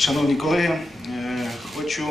Шановні колеги, е, хочу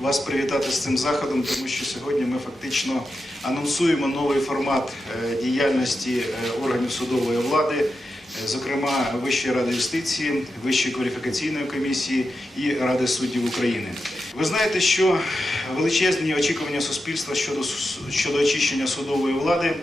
вас привітати з цим заходом, тому що сьогодні ми фактично анонсуємо новий формат е, діяльності е, органів судової влади, зокрема Вищої ради юстиції, Вищої кваліфікаційної комісії і Ради суддів України. Ви знаєте, що величезні очікування суспільства щодо щодо очищення судової влади,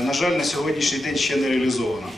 на жаль, на сьогоднішній день ще не реалізовано.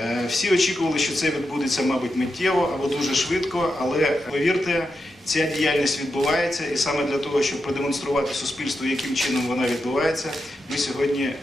Е, Всі очікували, що це відбудеться, мабуть, миттєво або дуже швидко, але повірте, ця діяльність відбувається, і саме для того, щоб продемонструвати суспільству, яким чином вона відбувається, ми сьогодні е,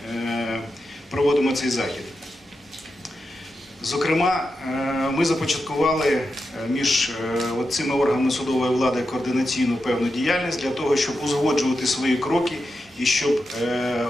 проводимо цей захід. Зокрема, е, ми започаткували між цими органами судової влади координаційну певну діяльність для того, щоб узгоджувати свої кроки і щоб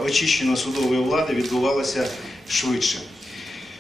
очищення судової влади відбувалося швидше.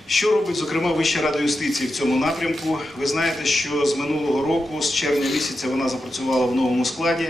Що робить, зокрема, Вища рада юстиції в цьому напрямку? Ви знаєте, що з минулого року, з червня місяця, вона запрацювала в новому складі.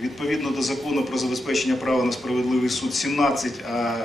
Відповідно до закону про забезпечення права на справедливий суд 17, а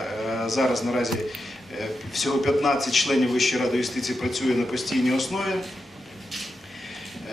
е, зараз наразі е, всього 15 членів Вищої ради юстиції працює на постійній основі.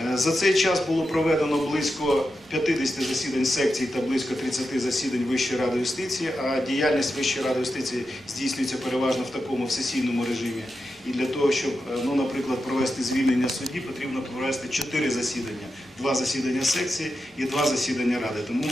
Е, За цей час було проведено близько 50 засідань секцій та близько 30 засідань Вищої ради юстиції, а діяльність Вищої ради юстиції здійснюється переважно в такому в сесійному режимі. І для того, щоб, е, ну, наприклад, провести звільнення судді, потрібно провести 4 засідання: два засідання секції і два засідання ради. Тому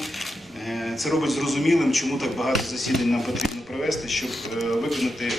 е, це робить зрозумілим, чому так багато засідань нам потрібно провести, щоб виконати.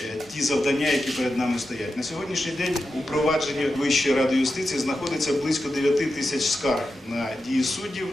Е, ті завдання, які перед нами стоять. На сьогоднішній день у провадженні Вищої ради юстиції знаходиться близько 9 тисяч скарг на дії суддів,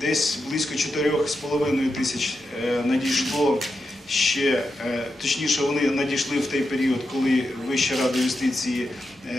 десь близько 4,5 тисяч е, надійшло ще, е, точніше, вони надійшли в той період, коли Вища рада юстиції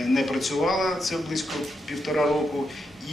не працювала, це близько півтора року,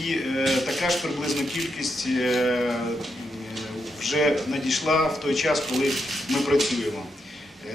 і така ж приблизно кількість вже надійшла в той час, коли ми працюємо.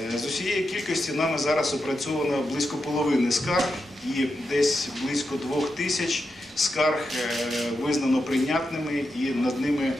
Е, З усієї кількості нами зараз опрацьовано близько половини скарг і десь близько двох тисяч скарг е, визнано прийнятними і над ними е,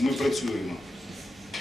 ми працюємо.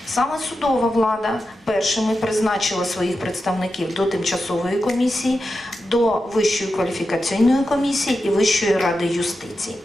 Саме судова влада першими призначила своїх представників до тимчасової комісії, до Вищої кваліфікаційної комісії і Вищої ради юстиції.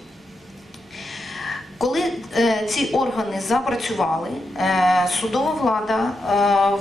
Коли е, ці органи запрацювали, е, судова влада,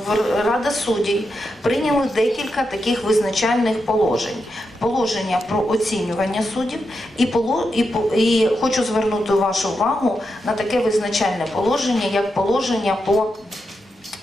е, Рада суддів прийняли декілька таких визначальних положень. Положення про оцінювання суддів і, поло, і, і хочу звернути вашу увагу на таке визначальне положення, як положення по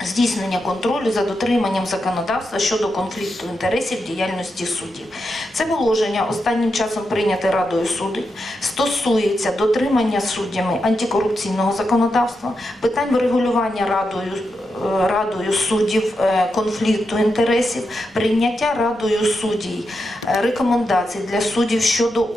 здійснення контролю за дотриманням законодавства щодо конфлікту інтересів діяльності суддів. Це положення останнім часом прийняте Радою суддів, стосується дотримання суддями антикорупційного законодавства, питань врегулювання Радою. е, Радою суддів е, конфлікту інтересів, прийняття Радою суддів е, рекомендацій для суддів щодо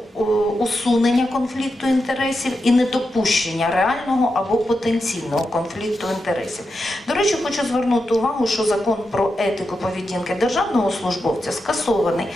усунення конфлікту інтересів і недопущення реального або потенційного конфлікту інтересів. До речі, хочу звернути увагу, що закон про етику поведінки державного службовця скасований.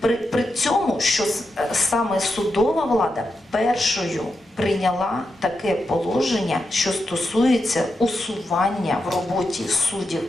При, при цьому, що е, саме судова влада першою прийняла таке положення, що стосується усування в роботі суддів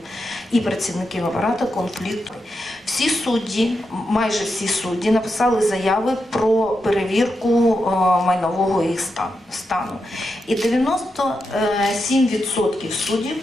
і працівників апарату конфлікту. Всі судді, майже всі судді, написали заяви про перевірку е, майнового їх стану. І 97% суддів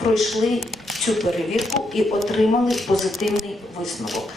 пройшли цю перевірку і отримали позитивний висновок.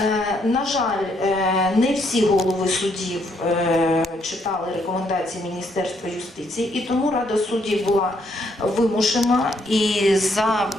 Е, На жаль, е, не всі голови судів е, читали рекомендації Міністерства юстиції, і тому Рада суддів була вимушена і за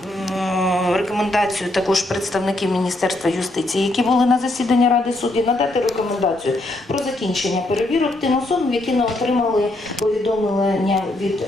рекомендацією також представників Міністерства юстиції, які були на засіданні Ради суддів, надати рекомендацію про закінчення перевірок тим особам, які не отримали повідомлення від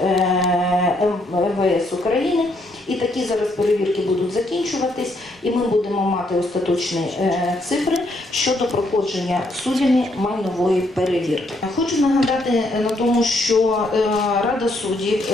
МВС України. І такі зараз перевірки будуть закінчуватись, і ми будемо мати остаточні е, цифри щодо проходження суддями майнової перевірки. Хочу нагадати е, на тому, що е, Рада суддів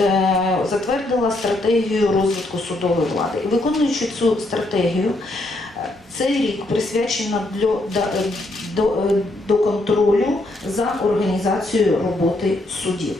затвердила стратегію розвитку судової влади. Виконуючи цю стратегію, цей рік присвячено для, до, е, до контролю за організацією роботи судів.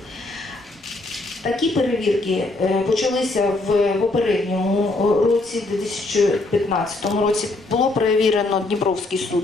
Такі перевірки е, почалися в попередньому році, 2015 році. Було перевірено Дніпровський суд.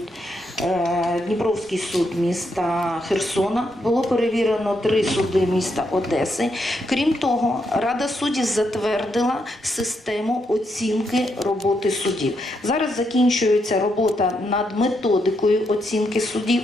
е, Дніпровський суд міста Херсона було перевірено три суди міста Одеси. Крім того, Рада суддів затвердила систему оцінки роботи судів. Зараз закінчується робота над методикою оцінки судів.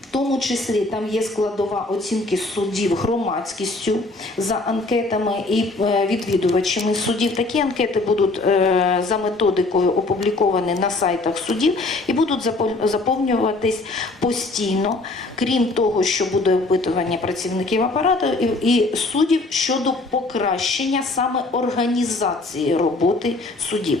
В тому числі там є складова оцінки суддів громадськістю за анкетами і е, відвідувачами судів. Такі анкети будуть е, за методикою опубліковані на сайтах судів і будуть заповнюватись постійно. Крім того, що буде опитування працівників апарату і, суддів щодо покращення саме організації роботи судів.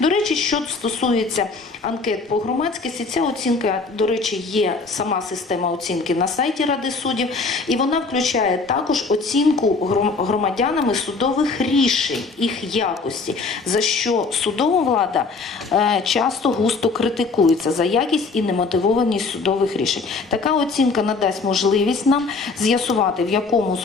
До речі, що стосується анкет по громадськості, ця оцінка, до речі, є сама система оцінки на сайті Ради суддів, і вона включає також оцінку громадянами судових рішень, їх якості, за що судова влада е, часто густо критикується за якість і немотивованість судових рішень. Така оцінка надасть можливість нам з'ясувати, в якому з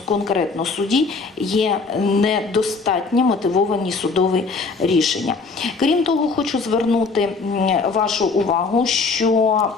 конкретно суді є недостатньо мотивовані судові рішення. Крім того, хочу звернути вашу увагу, що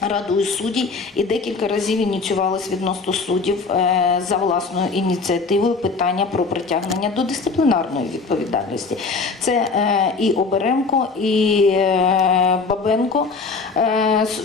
Радою суддів і декілька разів ініціювалось відносно суддів е, за власною ініціативою питання про притягнення до дисциплінарної відповідальності. Це е, і Оберемко, і е, Бабенко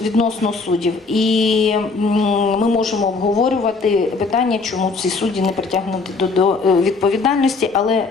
відносно суддів. І ми можемо обговорювати питання, чому ці судді не притягнуті до, відповідальності, але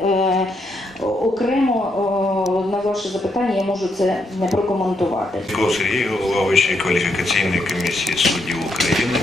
окремо на ваше запитання я можу це не прокоментувати. Сергій, голова Вищої кваліфікаційної комісії суддів України.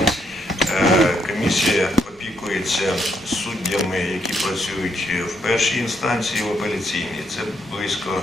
Е, Комісія опікується суддями, які працюють в першій інстанції в апеляційній. Це близько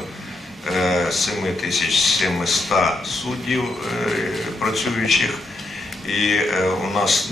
е, 7700 суддів е, працюючих. І е, у нас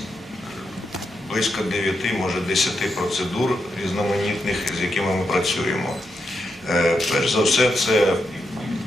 близько 9, може 10 процедур різноманітних, з якими ми працюємо. Е, Перш за все, це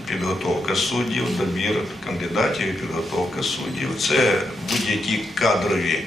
підготовка суддів, добір кандидатів і підготовка суддів. Це будь-які кадрові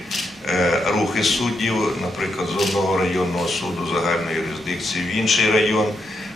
е, рухи суддів, наприклад, з одного районного суду загальної юрисдикції в інший район,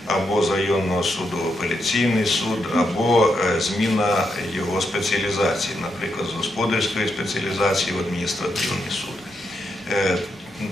або з районного суду в апеляційний суд, або е, зміна його спеціалізації, наприклад, з господарської спеціалізації в адміністративний суд.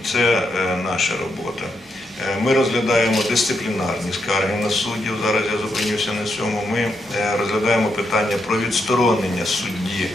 Це наша робота. Е, Ми розглядаємо дисциплінарні скарги на суддів. Зараз я зупинюся на цьому. Ми е, розглядаємо питання про відсторонення судді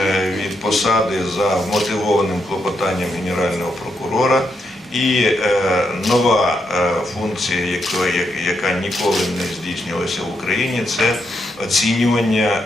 е, від посади за вмотивованим клопотанням Генерального прокурора. І нова функція, яка, ніколи не здійснювалася в Україні, це оцінювання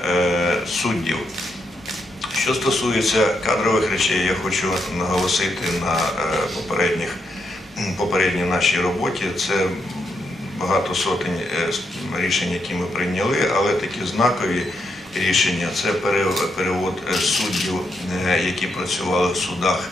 суддів. Що стосується кадрових речей, я хочу наголосити на попередніх, попередній нашій роботі. Це багато сотень е, рішень, які ми прийняли, але такі знакові рішення це перевод е, суддів, е, які працювали в судах,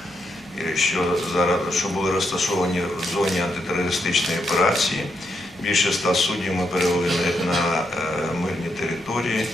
що зараз що були розташовані в зоні антитерористичної операції. Більше ста суддів ми перевели на- мирні території.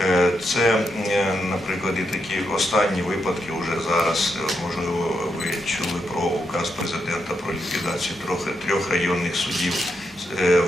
Е, Це, е, наприклад, і такі останні випадки вже зараз, е, можливо, ви чули про указ президента про ліквідацію трьох, трьох районних судів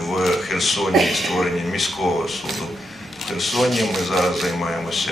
в Херсоні і створення міського суду. В Херсоні ми зараз займаємося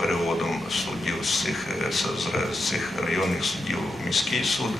переводом суддів з цих, з- цих районних суддів в міський суд.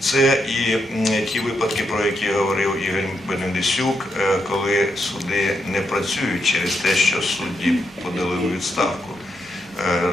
Це і ті випадки, про які говорив Ігор Бенедисюк, е, коли суди не працюють через те, що судді подали у відставку. Е,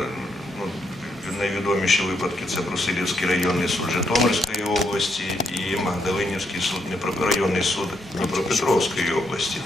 ну, Найвідоміші випадки це Брусилівський районний суд Житомирської області і Магдалинівський суд, районний суд Дніпропетровської області.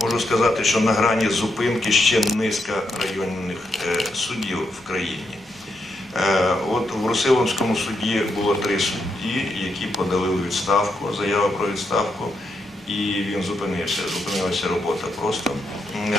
Можу сказати, що на грані зупинки ще низка районних е, судів в країні. От в Русиловському суді було три судді, які подали відставку, заяву про відставку, і він зупинився. Зупинилася робота просто.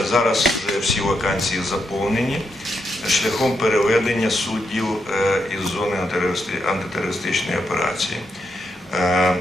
Зараз вже всі вакансії заповнені шляхом переведення суддів е, із зони антитерористичної операції. Е, е,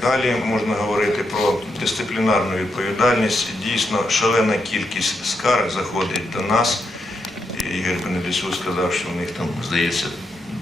Далі можна говорити про дисциплінарну відповідальність. Дійсно, шалена кількість скарг заходить до нас. Ігор Бенедисюк сказав, що в них там, здається,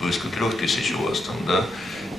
близько трьох тисяч у вас там, да?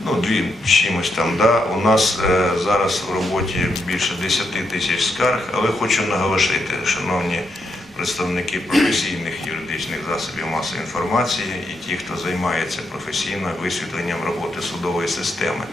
ну, дві чимось там. Да. У нас е, зараз в роботі більше 10 тисяч скарг, але хочу наголосити, шановні представники професійних юридичних засобів масової інформації і ті, хто займається професійно висвітленням роботи судової системи.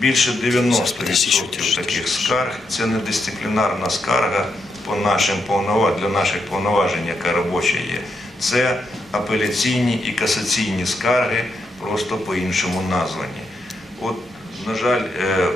Більше 90% таких скарг це не дисциплінарна скарга по нашим повнова- для наших повноважень, яка робоча є. Це апеляційні і касаційні скарги, просто по-іншому названі. От, на жаль, е,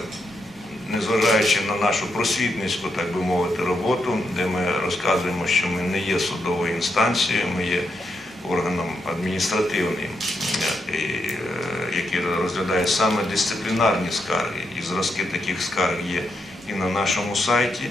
незважаючи на нашу просвітницьку, так би мовити, роботу, де ми розказуємо, що ми не є судовою інстанцією, ми є органом адміністративним, е, е, який розглядає саме дисциплінарні скарги. І зразки таких скарг є і на нашому сайті,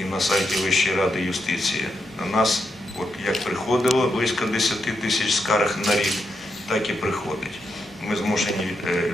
і на сайті Вищої ради юстиції. На нас, от як приходило близько 10 тисяч скарг на рік, так і приходить. Ми змушені е,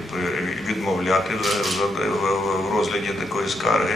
відмовляти в- розгляді такої скарги,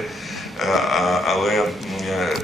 Е, але е,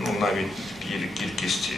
ну, навіть кількість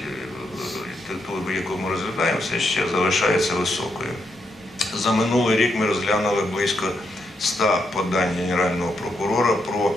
ту, яку ми розглядаємо, все ще залишається високою. За минулий рік ми розглянули близько 100 подань Генерального прокурора про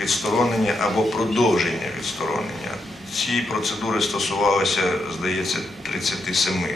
відсторонення або продовження відсторонення. Ці процедури стосувалися, здається, 37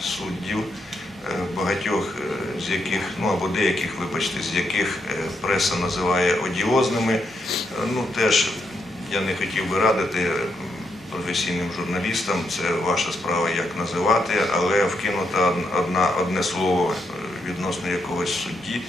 суддів, е, багатьох е, з яких, ну або деяких, вибачте, з яких е, преса називає одіозними. Ну теж я не хотів би радити професійним журналістам, це ваша справа, як називати, але вкинута одна, одне слово відносно якогось судді,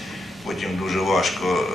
потім дуже важко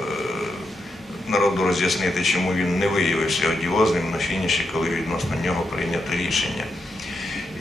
народу роз'яснити, чому він не виявився одіозним на фініші, коли відносно нього прийнято рішення.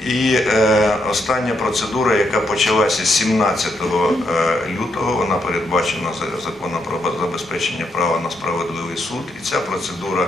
І е, остання процедура, яка почалася 17 е, лютого, вона передбачена за- законом про забезпечення права на справедливий суд. І ця процедура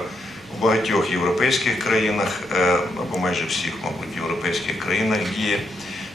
у багатьох європейських країнах, е, або майже всіх, мабуть, європейських країнах діє.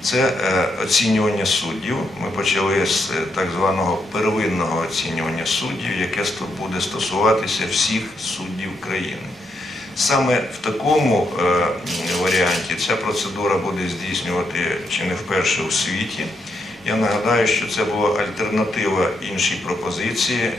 Це е, оцінювання суддів. Ми почали з е, так званого первинного оцінювання суддів, яке буде стосуватися всіх суддів країни. Саме в такому е, варіанті ця процедура буде здійснювати чи не вперше у світі. Я нагадаю, що це була альтернатива іншій пропозиції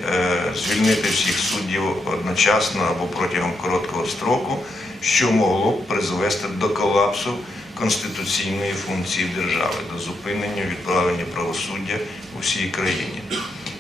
звільнити всіх суддів одночасно або протягом короткого строку, що могло б призвести до колапсу конституційної функції держави, до зупинення відправлення правосуддя у всій країні.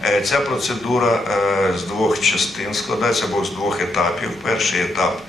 Е, Ця процедура е, з двох частин складається або з двох етапів. Перший етап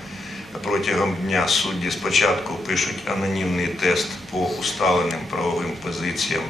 протягом дня судді спочатку пишуть анонімний тест по усталеним правовим позиціям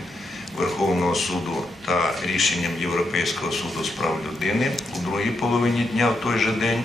Верховного суду та рішенням Європейського суду з прав людини. У другій половині дня в той же день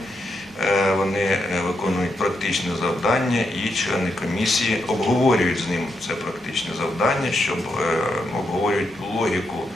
е, вони виконують практичне завдання і члени комісії обговорюють з ним це практичне завдання, щоб е, обговорюють логіку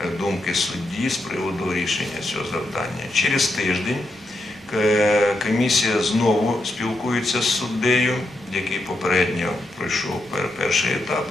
е, думки судді з приводу рішення цього завдання. Через тиждень Е, Комісія знову спілкується з суддею, який попередньо пройшов перший етап,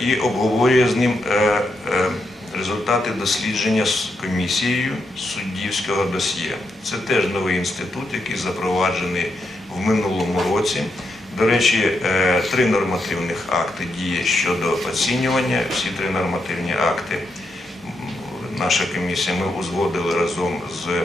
і обговорює з ним результати дослідження з комісією суддівського досьє. Це теж новий інститут, який запроваджений в минулому році. До речі, е, три нормативних акти діє щодо оцінювання. Всі три нормативні акти наша комісія ми узгодили разом з е,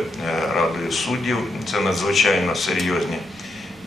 Радою суддів. Це надзвичайно серйозні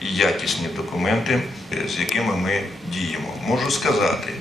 і якісні документи, е, з якими ми діємо. Можу сказати,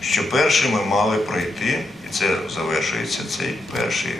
що першими мали пройти, і це завершується цей перший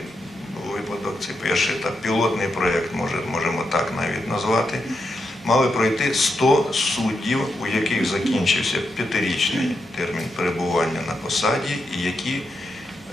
випадок, цей перший етап, пілотний проєкт, можемо так навіть назвати. Мали пройти 100 суддів, у яких закінчився п'ятирічний термін перебування на посаді, і які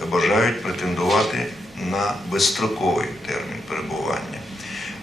бажають претендувати на безстроковий термін перебування.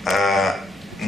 Е,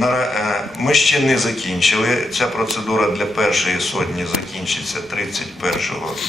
е, Ми ще не закінчили. Ця процедура для першої сотні закінчиться 31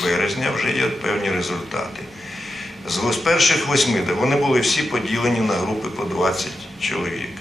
березня, вже є певні результати. З перших восьми, вони були всі поділені на групи по 20 чоловік.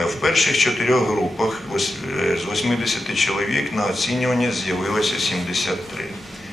Е, В перших чотирьох групах е, з 80 чоловік на оцінювання з'явилося 73.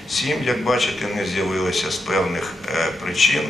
Сім, як бачите, не з'явилося з певних е, причин.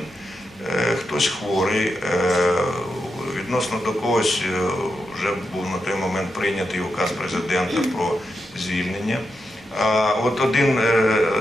Хтось хворий, відносно до когось вже був на той момент прийнятий указ президента про звільнення. А от один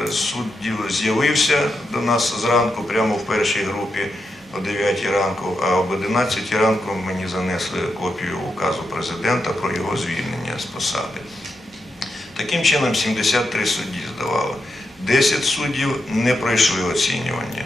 з суддів з'явився до нас зранку, прямо в першій групі о 9 ранку, а об 11 ранку мені занесли копію указу президента про його звільнення з посади. Таким чином, 73 судді здавало. 10 суддів не пройшли оцінювання.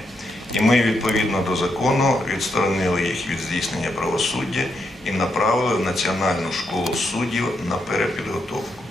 І ми відповідно до закону відсторонили їх від здійснення правосуддя і направили в Національну школу суддів на перепідготовку.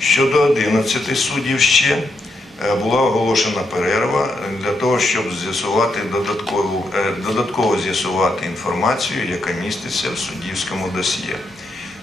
Щодо 11 суддів ще була оголошена перерва для того, щоб з'ясувати додаткову, е, додатково з'ясувати інформацію, яка міститься в суддівському досьє.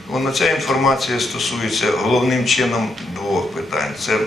Вона ця інформація стосується головним чином двох питань. Це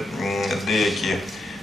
деякі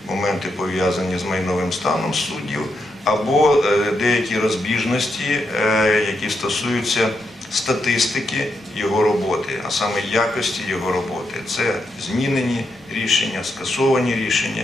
моменти пов'язані з майновим станом суддів, або е, деякі розбіжності, е, які стосуються статистики його роботи, а саме якості його роботи. Це змінені рішення, скасовані рішення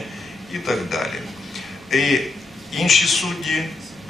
і так далі. І інші судді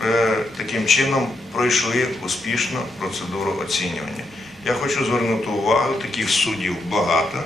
е, таким чином пройшли успішно процедуру оцінювання. Я хочу звернути увагу, таких суддів багато.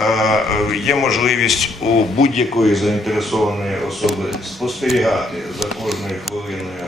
Е, Є можливість у будь-якої заінтересованої особи спостерігати за кожною хвилиною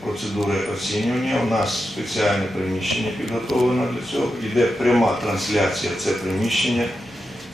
процедури оцінювання. У нас спеціальне приміщення підготовлено для цього. Йде пряма трансляція це приміщення.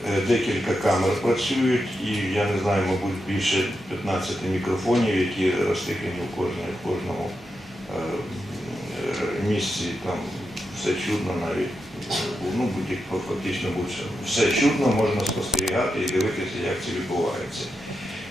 Е, Декілька камер працюють, і я не знаю, мабуть, більше 15 мікрофонів, які розтикані в кожному, в кожному е, е, місці. Там все чутно навіть. е, Ну, будь фактично будь-що. Все чутно, можна спостерігати і дивитися, як це відбувається.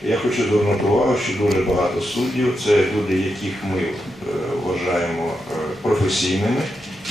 Я хочу звернути увагу, що дуже багато суддів це люди, яких ми е, вважаємо е, професійними,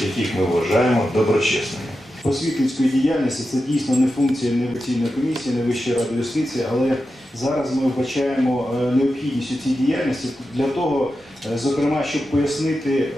яких ми вважаємо доброчесними. Просвітницької діяльності це дійсно не функція Неваційної комісії, не Вищої ради юстиції, але зараз ми вбачаємо е, необхідність у цій діяльності для того, зокрема, щоб пояснити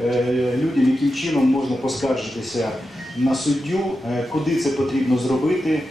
людям, яким чином можна поскаржитися на суддю, куди це потрібно зробити.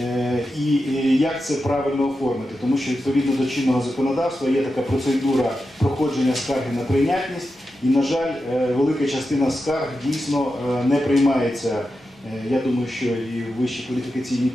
Е, І і як це правильно оформити, тому що відповідно до чинного законодавства є така процедура проходження скарги на прийнятність, і, на жаль, е, велика частина скарг дійсно е, не приймається Е, Я думаю, що і в Вищій кваліфікаційній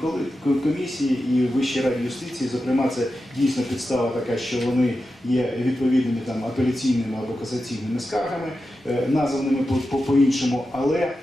комісії, і в Вищій раді юстиції, зокрема, це дійсно підстава така, що вони є відповідними там апеляційними або касаційними скаргами, е, названими по- по- по-іншому, але е,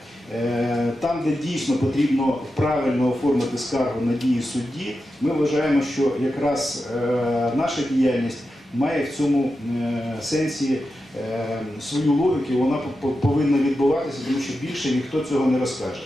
там, де дійсно потрібно правильно оформити скаргу на дії судді, ми вважаємо, що якраз е, наша діяльність має в цьому е, сенсі е, свою логіку, вона по- по- повинна відбуватися, тому що більше ніхто цього не розкаже.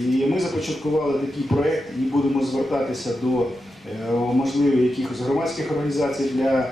І ми започаткували такий проект і будемо звертатися до е, можливо якихось громадських організацій для е,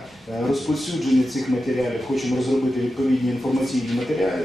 розповсюдження цих матеріалів. Хочемо розробити відповідні інформаційні матеріали.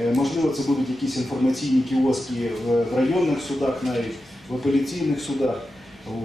Е, Можливо, це будуть якісь інформаційні кіоски в районних судах, навіть в апеляційних судах.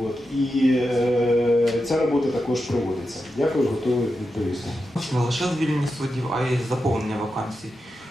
От. І е, ця робота також проводиться. Дякую, готовий відповісти. Не лише звільнення суддів, а й заповнення вакансій.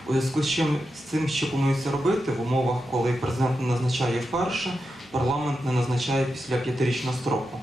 У зв'язку з чим з цим, що планується робити в умовах, коли президент не назначає вперше, парламент не назначає після п'ятирічного строку.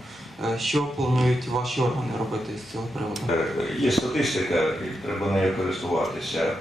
Е, Що планують ваші органи робити з цього приводу? Е, Є статистика, і треба нею користуватися.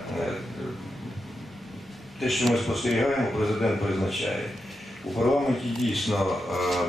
Те, що ми спостерігаємо, президент призначає. У парламенті дійсно, е, е,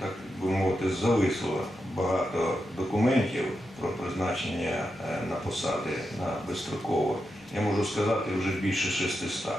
так би мовити, зависло багато документів про призначення е, на посади на безстроково. Я можу сказати, вже більше 600.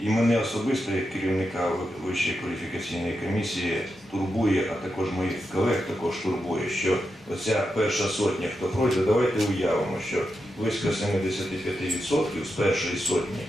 І мене особисто, як керівника Вищої кваліфікаційної комісії, турбує, а також моїх колег також турбує, що оця перша сотня, хто пройде, давайте уявимо, що близько 75% з першої сотні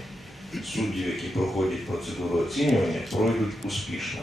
суддів, які проходять процедуру оцінювання, пройдуть успішно.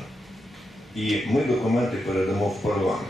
І ми документи передамо в парламент.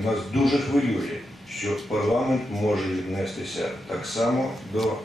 І нас дуже хвилює, що парламент може віднестися так само до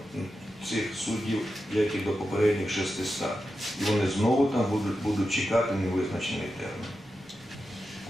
цих суддів, як і до попередніх 600. І вони знову там будуть, будуть чекати невизначений термін.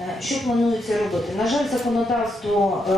Е, Що планується робити? На жаль, законодавство е,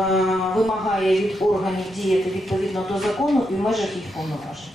вимагає від органів діяти відповідно до закону і в межах їх повноважень.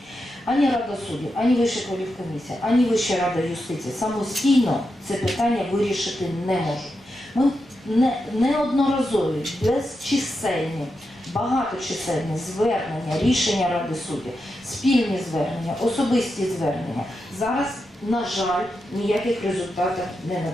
Ані Рада суддів, ані Вища кваліфкомісія, ані Вища рада юстиції самостійно це питання вирішити не можуть. Ми не, неодноразові, безчисельні, багаточисельні звернення, рішення Ради суддів, спільні звернення, особисті звернення зараз на жаль, ніяких результатів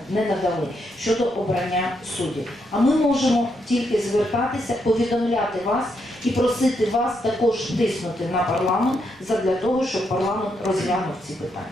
не, надали щодо обрання суддів. А ми можемо тільки звертатися, повідомляти вас і просити вас також тиснути на парламент задля того, щоб парламент розглянув ці питання.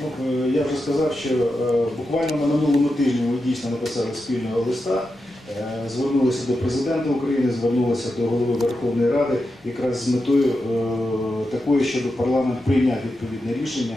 Ну, е, я вже сказав, що е, буквально на минулому тижні ми дійсно написали спільного листа, звернулися до президента України, звернулися до голови Верховної Ради якраз з метою е, такої, щоб парламент прийняв відповідне рішення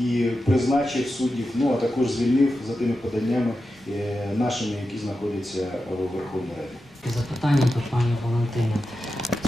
і призначив суддів, ну а також звільнив за тими поданнями е, нашими, які знаходяться в Верховній Раді. Запитання до пані Валентини.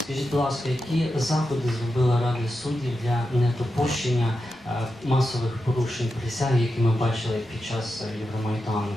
Скажіть, будь ласка, які заходи зробила Рада суддів для недопущення е, масових порушень присяги, які ми бачили під час е, Євромайдану?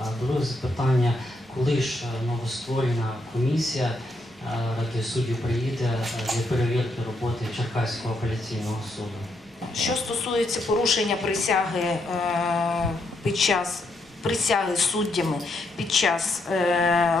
Е, друге запитання, коли ж е, новостворена комісія е, Ради суддів приїде е, для перевірки роботи Черкаського апеляційного суду? Що стосується порушення присяги під час присяги суддями під час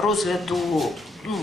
розгляду ну,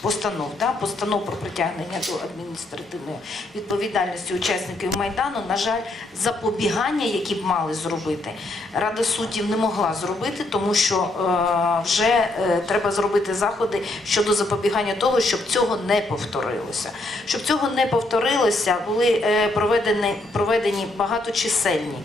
постанов, да, постанов про притягнення до адміністративної відповідальності учасників Майдану, на жаль, запобігання, які б мали зробити, Рада суддів не могла зробити, тому що е, вже е, треба зробити заходи щодо запобігання того, щоб цього не повторилося. Щоб цього не повторилося, були е, проведені, проведені багаточисельні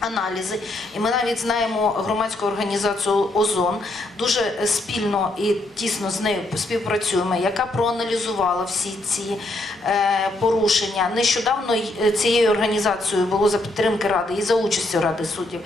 аналізи, і ми навіть знаємо громадську організацію Озон. Дуже спільно і тісно з нею співпрацюємо, яка проаналізувала всі ці е, порушення. Нещодавно е, цією організацією було за підтримки ради і за участю ради суддів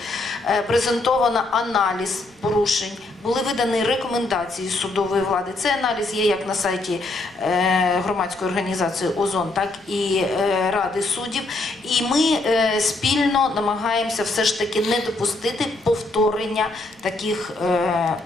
е, презентовано аналіз порушень. Були видані рекомендації судової влади. Цей аналіз є як на сайті е, громадської організації ОЗОН, так і е, Ради суддів. І ми е, спільно намагаємося все ж таки не допустити повторення таких,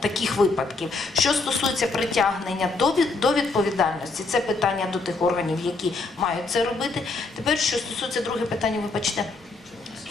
таких випадків. Що стосується притягнення до відповідальності, це питання до тих органів, які мають це робити. Тепер, що стосується друге питання, вибачте.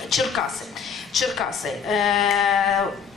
Черкаси. Черкаси. Е,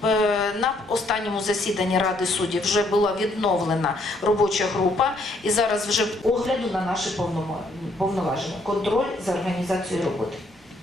е, на останньому засіданні Ради суддів вже була відновлена робоча група, і зараз вже огляду на повномо- повноваження. Контроль за організацією роботи.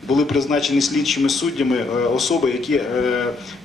Були призначені слідчими суддями е, особи, які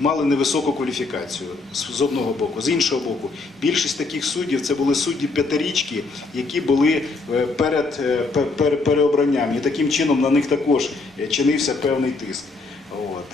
мали невисоку кваліфікацію з одного боку. З іншого боку, більшість таких суддів це були судді п'ятирічки, які були перед переобранням. І таким чином на них також чинився певний тиск. От.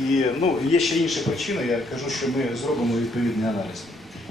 І ну, є ще інша причина, я кажу, що ми зробимо відповідний аналіз.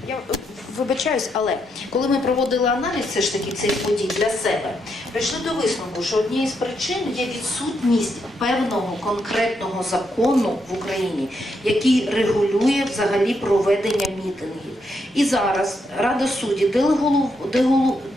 Я е, вибачаюсь, але коли ми проводили аналіз все ж таки цих подій для себе, прийшли до висновку, що однією з причин є відсутність певного конкретного закону в Україні, який регулює взагалі проведення мітингів. І зараз Рада суддів дегулу-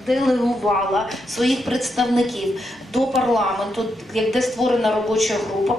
делегувала своїх представників до парламенту, де створена робоча група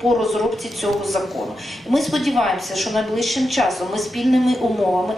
по розробці цього закону. Ми сподіваємося, що найближчим часом ми спільними умовами,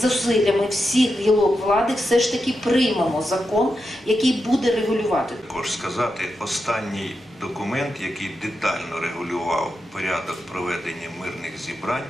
зусиллями всіх гілок влади все ж таки приймемо закон, який буде регулювати Також сказати, останній документ, який детально регулював порядок проведення мирних зібрань,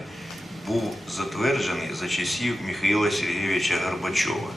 був затверджений за часів Михайла Сергійовича Горбачова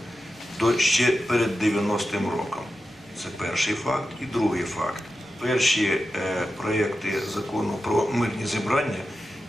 до ще перед 90-м роком. Це перший факт. І другий факт. Перші е, проекти закону про мирні зібрання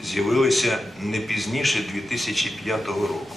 з'явилися не пізніше 2005 року.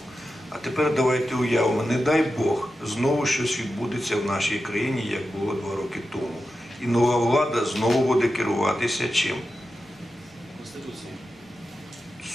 А тепер давайте уявимо, не дай Бог, знову щось відбудеться в нашій країні, як було два роки тому. І нова влада знову буде керуватися чим?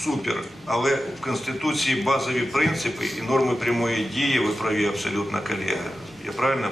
Супер. Але в Конституції базові принципи і норми прямої дії, ви праві абсолютно колега. Я правильно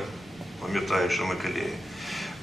пам'ятаю, що ми колеги.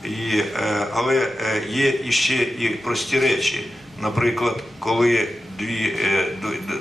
І, е, але е, є іще і прості речі. Наприклад, коли дві, е,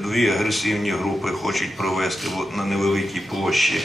дві агресивні групи хочуть провести на невеликій площі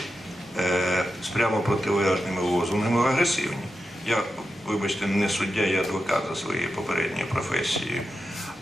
з прямо протилежними лозунгами агресивні. Я, вибачте, не суддя, я адвокат за своєю попередньою професією.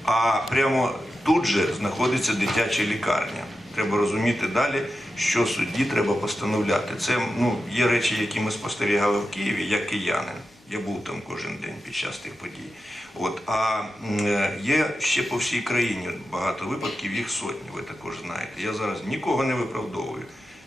А прямо тут же знаходиться дитяча лікарня. Треба розуміти далі, що судді треба постановляти. Це ну, є речі, які ми спостерігали в Києві, як киянин. Я був там кожен день під час тих подій. От. А е, є ще по всій країні багато випадків, їх сотні, ви також знаєте. Я зараз нікого не виправдовую.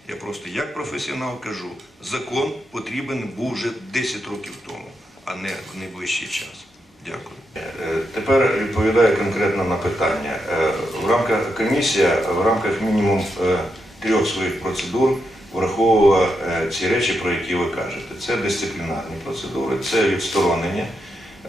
Я просто як професіонал кажу, закон потрібен був вже 10 років тому, а не в найближчий час. Дякую. Е, Тепер відповідаю конкретно на питання. Е, В рамках комісія в рамках мінімум е, трьох своїх процедур враховувала е, ці речі, про які ви кажете. Це дисциплінарні процедури, це відсторонення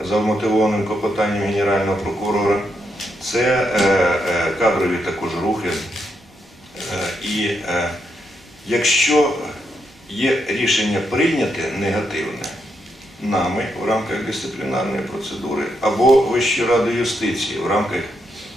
за вмотивованим клопотанням Генерального прокурора, це е, е, кадрові також рухи. Е, І е, якщо є рішення прийняте негативне, нами в рамках дисциплінарної процедури або Вищої ради юстиції в рамках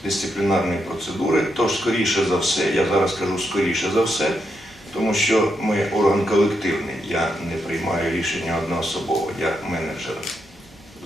дисциплінарної процедури, то скоріше за все, я зараз кажу скоріше за все, тому що ми орган колективний, я не приймаю рішення одноособово, я менеджер,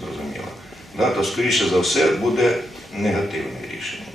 зрозуміло. Да, то скоріше за все буде негативне рішення.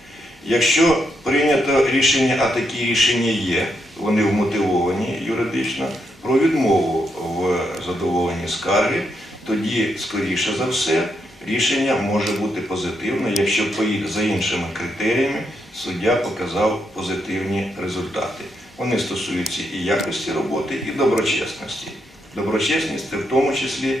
Якщо прийнято рішення, а такі рішення є, вони вмотивовані юридично, про відмову в задоволенні скарги, тоді, скоріше за все, рішення може бути позитивне, якщо за іншими критеріями суддя показав позитивні результати. Вони стосуються і якості роботи, і доброчесності. Доброчесність це в тому числі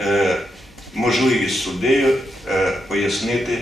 е, можливість суддею е, пояснити,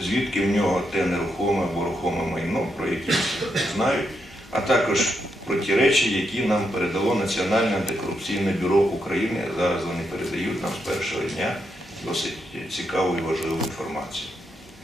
звідки в нього те нерухоме або рухоме майно, про всі знають, а також про ті речі, які нам передало Національне антикорупційне бюро України. Зараз вони передають нам з першого дня досить цікаву і важливу інформацію.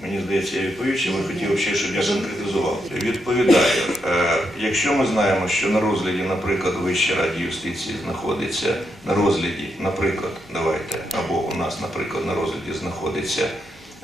Мені здається, я відповів, чи ви хотіли ще, щоб я конкретизував. Відповідаю. Е, Якщо ми знаємо, що на розгляді, наприклад, у Вищій раді юстиції знаходиться на розгляді, наприклад, давайте, або у нас, наприклад, на розгляді знаходиться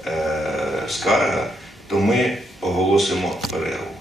е, скарга, то ми оголосимо перерву.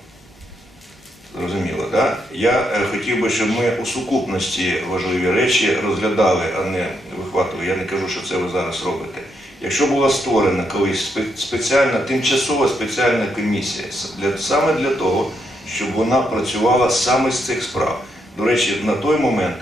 Зрозуміло, да? Я е, хотів би, щоб ми у сукупності важливі речі розглядали, а не вихватували. Я не кажу, що це ви зараз робите. Якщо була створена колись спеціальна, тимчасова спеціальна комісія для, саме для того, щоб вона працювала саме з цих справ. До речі, на той момент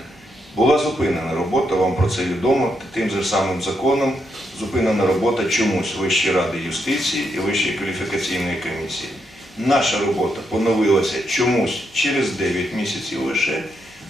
була зупинена робота, вам про це відомо, тим же самим законом зупинена робота чомусь Вищої ради юстиції і Вищої кваліфікаційної комісії. Наша робота поновилася чомусь через 9 місяців лише.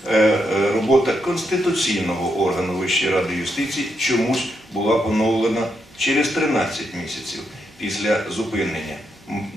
Е, е, Робота конституційного органу Вищої ради юстиції чомусь була поновлена через 13 місяців після зупинення.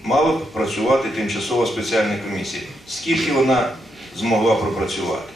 Мала б працювати тимчасова спеціальна комісія. Скільки вона змогла пропрацювати?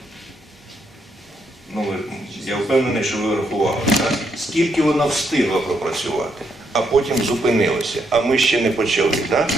Ну, я впевнений, що ви рахували, так? скільки вона встигла пропрацювати, а потім зупинилася, а ми ще не почали. Так?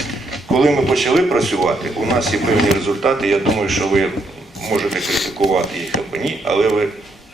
Коли ми почали працювати, у нас є певні результати. Я думаю, що ви можете критикувати їх або ні, але ви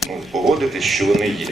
ну, погодитесь, що вони є.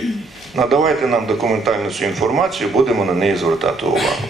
Надавайте нам документальну цю інформацію, будемо на неї звертати увагу.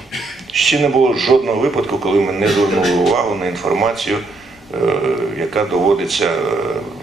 Ще не було жодного випадку, коли ми не звернули увагу на інформацію, е, яка доводиться е,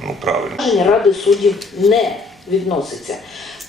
ну, правильно. Ради суддів не відноситься.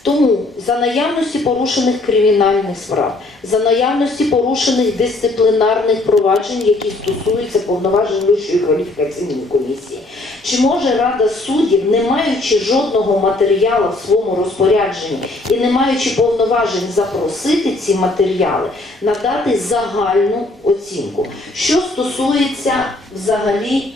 Тому за наявності порушених кримінальних справ, за наявності порушених дисциплінарних проваджень, які стосуються повноважень Вищої кваліфікаційної комісії, чи може Рада суддів, не маючи жодного матеріалу в своєму розпорядженні і не маючи повноважень запросити ці матеріали, надати загальну оцінку, що стосується взагалі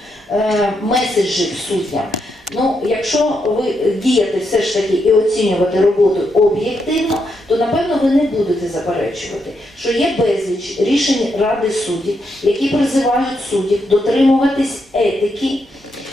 е, меседжів суддям. Ну, якщо ви діяти все ж таки і оцінювати роботу об'єктивно, то напевно ви не будете заперечувати, що є безліч рішень Ради суддів, які призивають суддів дотримуватись етики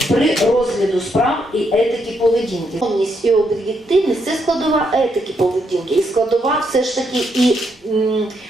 при розгляду справ і етики поведінки. Повність і об'єктивність це складова етики поведінки, і складова все ж таки і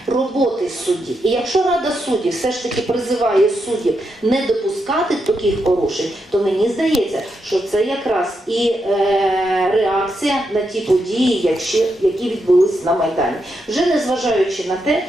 роботи суддів. І якщо Рада суддів все ж таки призиває суддів не допускати таких порушень, то мені здається, що це якраз і е, реакція на ті події, якщо, які відбулись на Майдані. Вже незважаючи на те,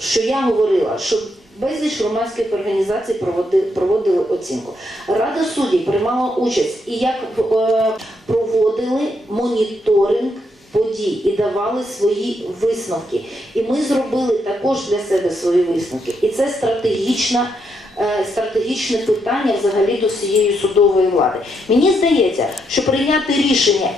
що я говорила, що Безліч громадських організацій проводи- проводили оцінку. Рада суддів приймала участь і як е, проводили моніторинг подій і давали свої висновки. І ми зробили також для себе свої висновки. І це стратегічна. е, Стратегічне питання взагалі до всієї судової влади. Мені здається, що прийняти рішення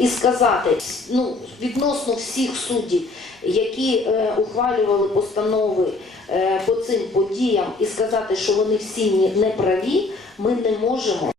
і сказати ну, відносно всіх суддів, які е, ухвалювали постанови по цим подіям, і сказати, що вони всі неправі, не праві, ми не можемо.